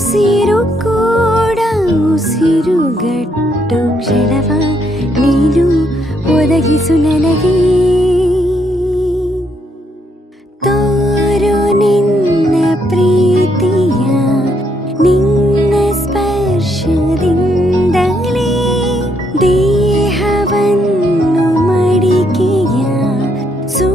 ಉಸಿರು ಕೂಡ ಉಸಿರುಗಟ್ಟು ಕ್ಷಣವ ನೀನು ಒದಗಿಸು ನನಗೆ.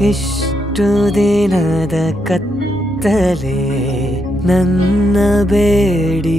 ಇಷ್ಟು ದಿನದ ಕತ್ತಲೆ ನನ್ನ ಬೇಡಿಕೊಂಡಿದೆ.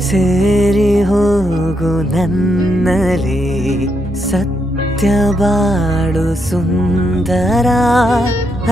ಸೇರಿ ಹೋಗು ನನ್ನಲಿ ಸತ್ಯ ಬಾಳು ಸುಂದರ.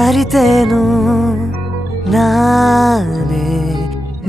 ಅರಿತೇನು ನಾನೇ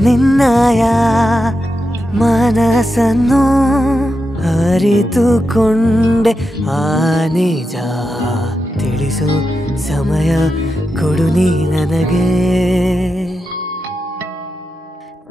ನಿನ್ನಯ ಮನಸ್ಸನ್ನು. ಅರಿತುಕೊಂಡೆ ಆ ನಿಜ ತಿಳಿಸು ಸಮಯ ಕೊಡು ನೀ ನನಗೆ.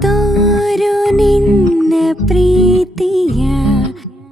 ತೋರು ನಿನ್ನ ಪ್ರೀತಿಯ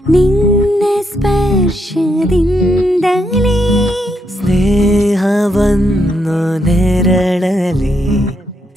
ನಿನ್ನ ಸ್ಪರ್ಶದಿಂದಲೇ. ಸ್ನೇಹವನ್ನು ನೆರಳಲಿ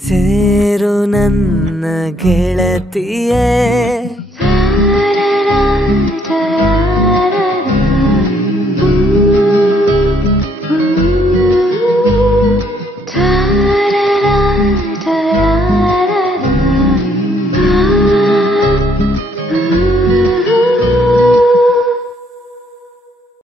ಸೇರು ನನ್ನ ಗೆಳತಿಯೇ.